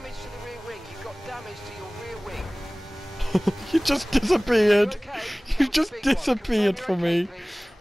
damage to the rear wing. You've got damage to your rear wing. you just disappeared. Okay. You just disappeared for okay, me.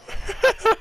please.